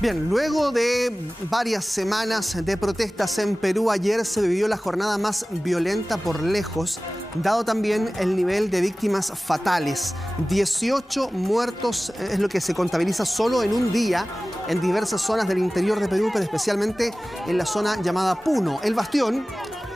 Bien, luego de varias semanas de protestas en Perú, ayer se vivió la jornada más violenta por lejos, dado también el nivel de víctimas fatales. 18 muertos es lo que se contabiliza solo en un día en diversas zonas del interior de Perú, pero especialmente en la zona llamada Puno. El bastión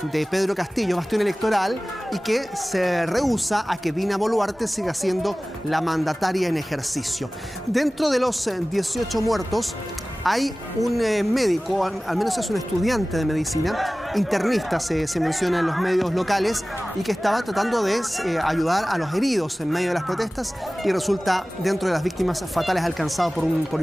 de Pedro Castillo, bastión electoral, y que se rehúsa a que Dina Boluarte siga siendo la mandataria en ejercicio. Dentro de los 18 eh, muertos, hay un eh, médico, al, menos es un estudiante de medicina, internista se, menciona en los medios locales, y que estaba tratando de eh, ayudar a los heridos en medio de las protestas y resulta dentro de las víctimas fatales alcanzado por un por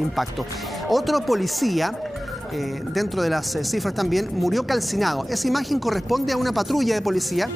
impacto. Otro policía eh, dentro de las eh, cifras también, murió calcinado. Esa imagen corresponde a una patrulla de policía.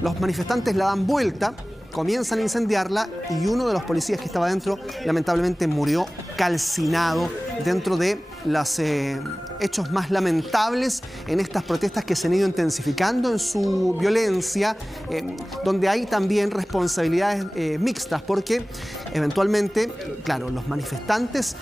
Los manifestantes la dan vuelta, comienzan a incendiarla y uno de los policías que estaba dentro lamentablemente murió calcinado dentro de los eh, hechos más lamentables en estas protestas que se han ido intensificando en su violencia, eh, donde hay también responsabilidades eh, mixtas, porque eventualmente, claro, los manifestantes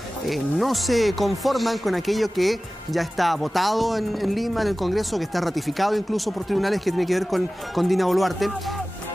no se conforman con aquello que ya está votado en, Lima, en el Congreso, que está ratificado incluso por tribunales que tiene que ver con, con Dina Boluarte,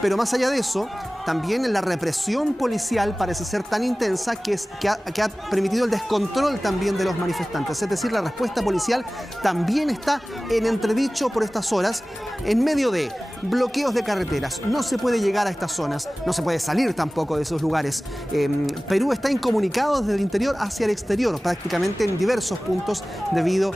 pero más allá de eso, también la represión policial parece ser tan intensa que, ha, permitido el descontrol también de los manifestantes. Es decir, la respuesta policial también está en entredicho por estas horas en medio de bloqueos de carreteras. No se puede llegar a estas zonas, no se puede salir tampoco de esos lugares. Em, Perú está incomunicado desde el interior hacia el exterior, prácticamente en diversos puntos debido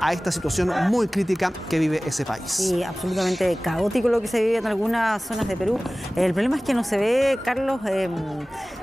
a esta situación muy crítica que vive ese país. Sí, absolutamente caótico lo que se vive en algunas zonas de Perú. El problema es que no se ve, Carlos, em,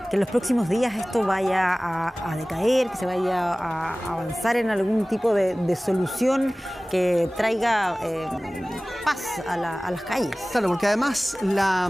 que en los próximos días esto vaya a, decaer, que se vaya a avanzar en algún tipo de, solución que traiga em, paz a las calles. Claro, porque además la,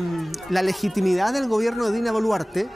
legitimidad del gobierno de Dina Boluarte,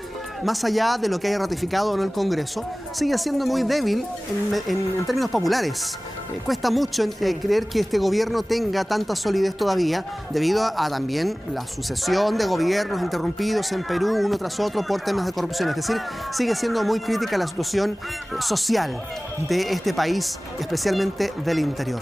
más allá de lo que haya ratificado o no el Congreso, sigue siendo muy débil en términos populares. Eh, cuesta mucho eh, creer que este gobierno tenga tanta solidez todavía, debido a, también la sucesión de gobiernos interrumpidos en Perú uno tras otro por temas de corrupción. Es decir, sigue siendo muy crítica la situación eh, social de este país, especialmente del interior.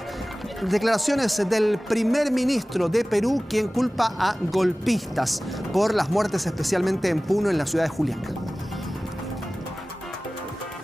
Declaraciones del primer ministro de Perú, quien culpa a golpistas por las muertes, especialmente en Puno, en la ciudad de Juliaca.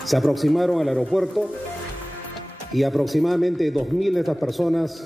Se aproximaron al aeropuerto y aproximadamente 2.000 de estas personas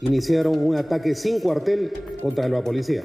iniciaron un ataque sin cuartel contra la policía.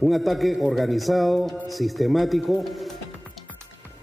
Un ataque organizado, sistemático,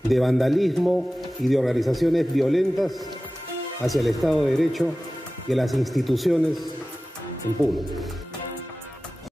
de vandalismo y de organizaciones violentas hacia el Estado de Derecho y las instituciones Puno.